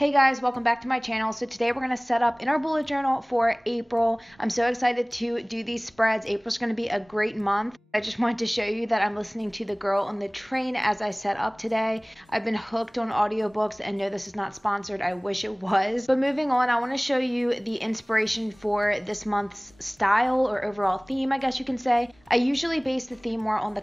Hey guys, welcome back to my channel. So today we're going to set up in our bullet journal for April. I'm so excited to do these spreads. April's going to be a great month. I just wanted to show you that I'm listening to the girl on the train as I set up today. I've been hooked on audiobooks and no, this is not sponsored. I wish it was. But moving on, I want to show you the inspiration for this month's style or overall theme, I guess you can say. I usually base the theme more on the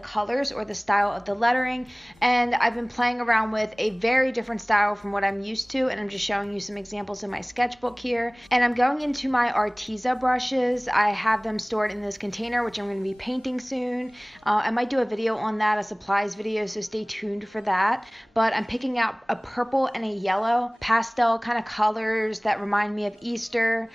colors or the style of the lettering, and I've been playing around with a very different style from what I'm used to, and just showing you some examples in my sketchbook here. And I'm going into my Arteza brushes. I have them stored in this container, which I'm going to be painting soon. Uh, I might do a video on that, a supplies video, so stay tuned for that. But I'm picking out a purple and a yellow pastel kind of colors that remind me of Easter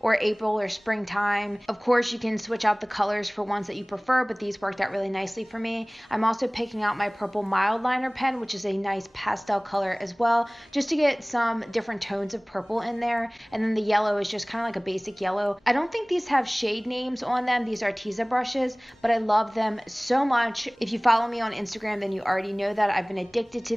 or April or springtime. Of course, you can switch out the colors for ones that you prefer, but these worked out really nicely for me. I'm also picking out my purple mild liner pen, which is a nice pastel color as well, just to get some different tones of purple in there. And then the yellow is just kind of like a basic yellow. I don't think these have shade names on them, these Arteza brushes, but I love them so much. If you follow me on Instagram, then you already know that I've been addicted to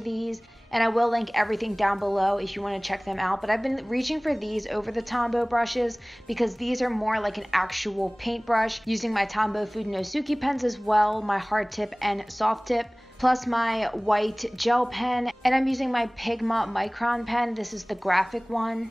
these and I will link everything down below if you want to check them out. But I've been reaching for these over the Tombow brushes because these are more like an actual paintbrush using my Tombow Fudenosuke pens as well, my hard tip and soft tip plus my white gel pen and I'm using my Pigma Micron pen. This is the graphic one.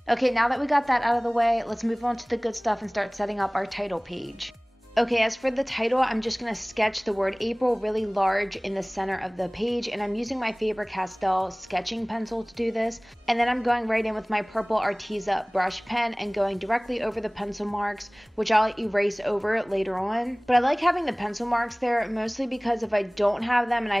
Okay, now that we got that out of the way, let's move on to the good stuff and start setting up our title page. Okay, as for the title, I'm just going to sketch the word April really large in the center of the page, and I'm using my Faber-Castell sketching pencil to do this. And then I'm going right in with my purple Arteza brush pen and going directly over the pencil marks, which I'll erase over later on. But I like having the pencil marks there mostly because if I don't have them and I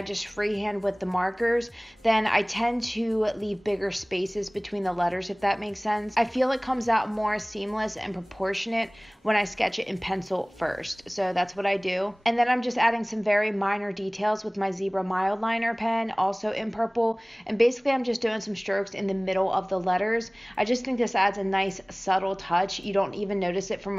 just freehand with the markers, then I tend to leave bigger spaces between the letters, if that makes sense. I feel it comes out more seamless and proportionate when I sketch it in pencil first first. So that's what I do. And then I'm just adding some very minor details with my Zebra Mildliner pen, also in purple. And basically I'm just doing some strokes in the middle of the letters. I just think this adds a nice subtle touch. You don't even notice it from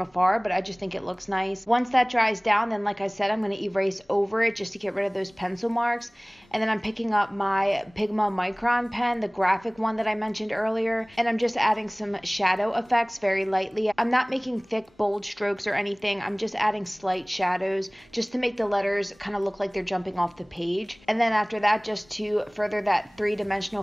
afar, but I just think it looks nice. Once that dries down, then like I said, I'm going to erase over it just to get rid of those pencil marks. And then I'm picking up my Pigma Micron pen, the graphic one that I mentioned earlier, and I'm just adding some shadow effects very lightly. I'm not making thick, bold strokes or anything. I'm just adding slight shadows just to make the letters kind of look like they're jumping off the page. And then after that, just to further that three-dimensional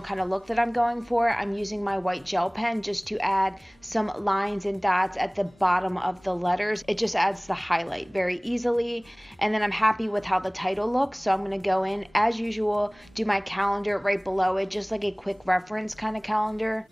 kind of look that I'm going for, I'm using my white gel pen just to add some lines and dots at the bottom of the letters. It just adds the highlight very easily. And then I'm happy with how the title looks, so I'm going to go in as usual, do my calendar right below it, just like a quick reference kind of calendar.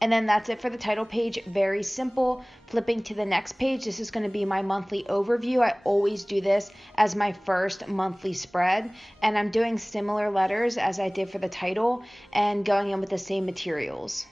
And then that's it for the title page. Very simple. Flipping to the next page, this is going to be my monthly overview. I always do this as my first monthly spread. And I'm doing similar letters as I did for the title and going in with the same materials.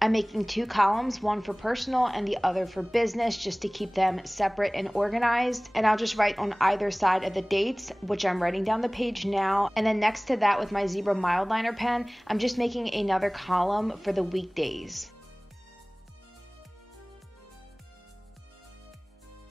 I'm making two columns, one for personal and the other for business, just to keep them separate and organized. And I'll just write on either side of the dates, which I'm writing down the page now. And then next to that with my Zebra Mildliner pen, I'm just making another column for the weekdays.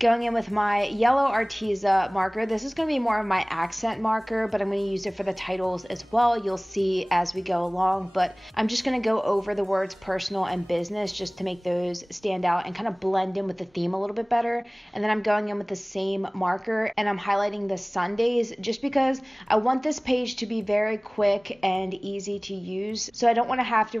Going in with my yellow Arteza marker. This is going to be more of my accent marker, but I'm going to use it for the titles as well. You'll see as we go along, but I'm just going to go over the words personal and business just to make those stand out and kind of blend in with the theme a little bit better. And then I'm going in with the same marker and I'm highlighting the Sundays just because I want this page to be very quick and easy to use. So I don't want to have to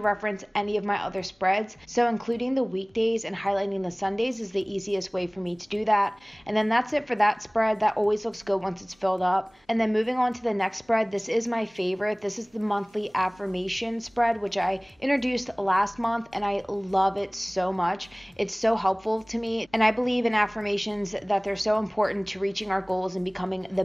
reference any of my other spreads. So including the weekdays and highlighting the Sundays is the easiest way for me to do that that. And then that's it for that spread. That always looks good once it's filled up. And then moving on to the next spread, this is my favorite. This is the monthly affirmation spread, which I introduced last month and I love it so much. It's so helpful to me. And I believe in affirmations that they're so important to reaching our goals and becoming the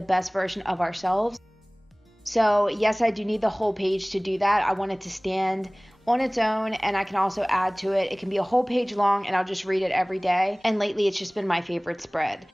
best version of ourselves. So, yes, I do need the whole page to do that. I want it to stand on its own and I can also add to it. It can be a whole page long and I'll just read it every day. And lately it's just been my favorite spread.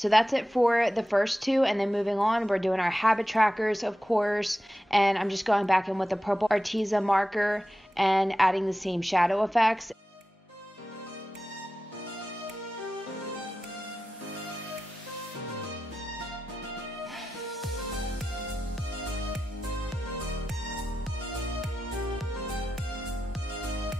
So that's it for the first two. And then moving on, we're doing our habit trackers, of course. And I'm just going back in with the purple Arteza marker and adding the same shadow effects.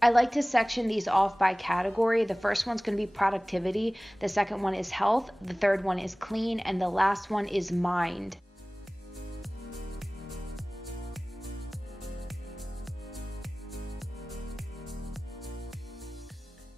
I like to section these off by category. The first one's going to be productivity, the second one is health, the third one is clean, and the last one is mind.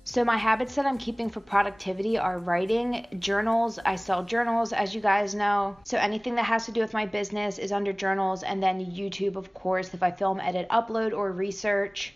So, my habits that I'm keeping for productivity are writing, journals. I sell journals, as you guys know. So, anything that has to do with my business is under journals, and then YouTube, of course, if I film, edit, upload, or research.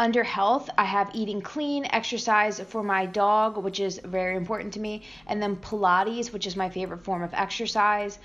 Under health, I have eating clean, exercise for my dog, which is very important to me, and then Pilates, which is my favorite form of exercise.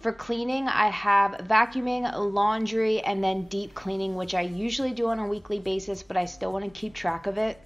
For cleaning, I have vacuuming, laundry, and then deep cleaning, which I usually do on a weekly basis, but I still want to keep track of it.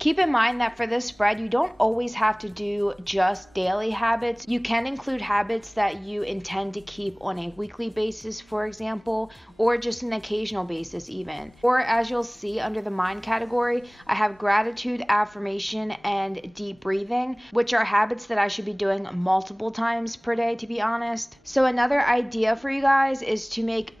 Keep in mind that for this spread, you don't always have to do just daily habits. You can include habits that you intend to keep on a weekly basis, for example, or just an occasional basis, even. Or as you'll see under the mind category, I have gratitude, affirmation, and deep breathing, which are habits that I should be doing multiple times per day, to be honest. So, another idea for you guys is to make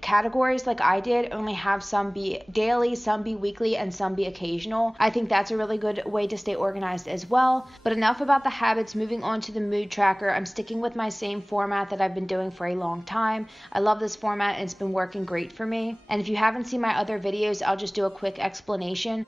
categories like I did, only have some be daily, some be weekly, and some be occasional. I think that's a really good good way to stay organized as well. But enough about the habits, moving on to the mood tracker. I'm sticking with my same format that I've been doing for a long time. I love this format and it's been working great for me. And if you haven't seen my other videos, I'll just do a quick explanation.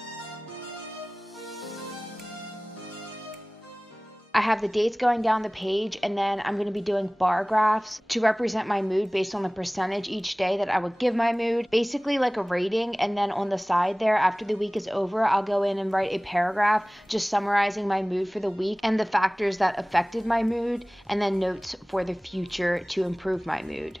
I have the dates going down the page, and then I'm going to be doing bar graphs to represent my mood based on the percentage each day that I would give my mood. Basically, like a rating, and then on the side there, after the week is over, I'll go in and write a paragraph just summarizing my mood for the week and the factors that affected my mood, and then notes for the future to improve my mood.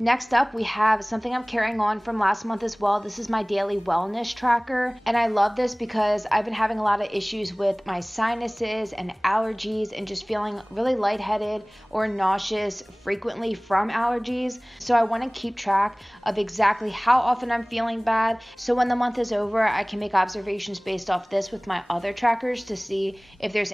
Next up, we have something I'm carrying on from last month as well. This is my daily wellness tracker. And I love this because I've been having a lot of issues with my sinuses and allergies and just feeling really lightheaded or nauseous frequently from allergies. So I want to keep track of exactly how often I'm feeling bad. So when the month is over, I can make observations based off this with my other trackers to see if there's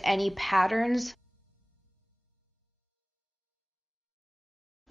any patterns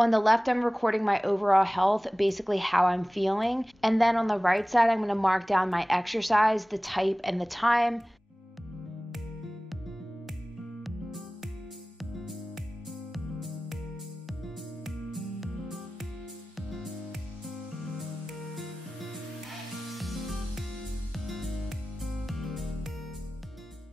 On the left, I'm recording my overall health, basically how I'm feeling. And then on the right side, I'm going to mark down my exercise, the type, and the time.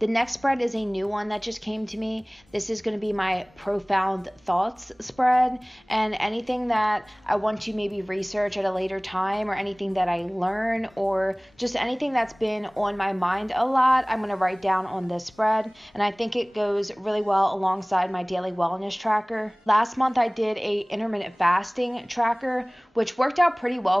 The next spread is a new one that just came to me. This is going to be my profound thoughts spread and anything that I want to maybe research at a later time or anything that I learn or just anything that's been on my mind a lot, I'm going to write down on this spread. And I think it goes really well alongside my daily wellness tracker. Last month I did a intermittent fasting tracker, which worked out pretty well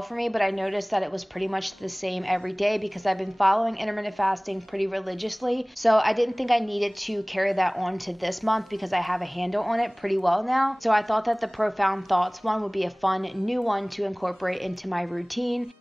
for me, but I noticed that it was pretty much the same every day because I've been following intermittent fasting pretty religiously. So so I didn't think I needed to carry that on to this month because I have a handle on it pretty well now. So I thought that the Profound Thoughts one would be a fun new one to incorporate into my routine.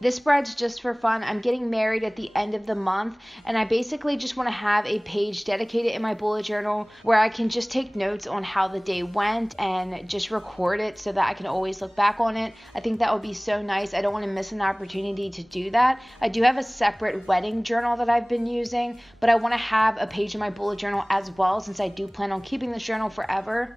This spread's just for fun. I'm getting married at the end of the month, and I basically just want to have a page dedicated in my bullet journal where I can just take notes on how the day went and just record it so that I can always look back on it. I think that would be so nice. I don't want to miss an opportunity to do that. I do have a separate wedding journal that I've been using, but I want to have a page in my bullet journal as well since I do plan on keeping this journal forever.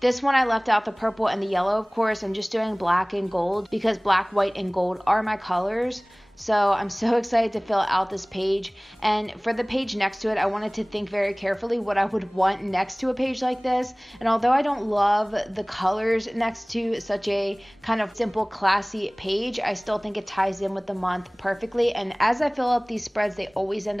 This one I left out the purple and the yellow, of course. I'm just doing black and gold because black, white, and gold are my colors. So I'm so excited to fill out this page. And for the page next to it, I wanted to think very carefully what I would want next to a page like this. And although I don't love the colors next to such a kind of simple, classy page, I still think it ties in with the month perfectly. And as I fill up these spreads, they always end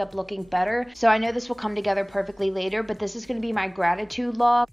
up looking better. So I know this will come together perfectly later, but this is going to be my gratitude log.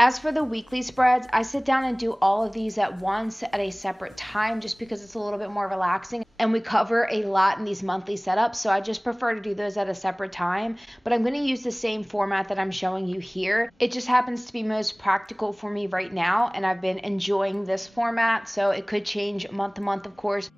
As for the weekly spreads, I sit down and do all of these at once at a separate time just because it's a little bit more relaxing and we cover a lot in these monthly setups. So I just prefer to do those at a separate time. But I'm going to use the same format that I'm showing you here. It just happens to be most practical for me right now, and I've been enjoying this format. So it could change month to month, of course.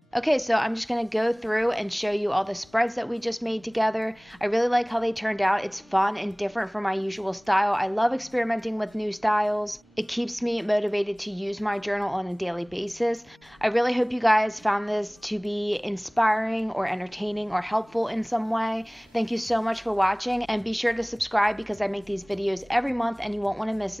Okay, so I'm just going to go through and show you all the spreads that we just made together. I really like how they turned out. It's fun and different from my usual style. I love experimenting with new styles. It keeps me motivated to use my journal on a daily basis. I really hope you guys found this to be inspiring or entertaining or helpful in some way. Thank you so much for watching and be sure to subscribe because I make these videos every month and you won't want to miss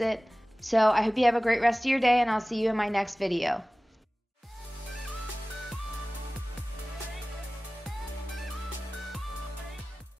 it. So I hope you have a great rest of your day and I'll see you in my next video.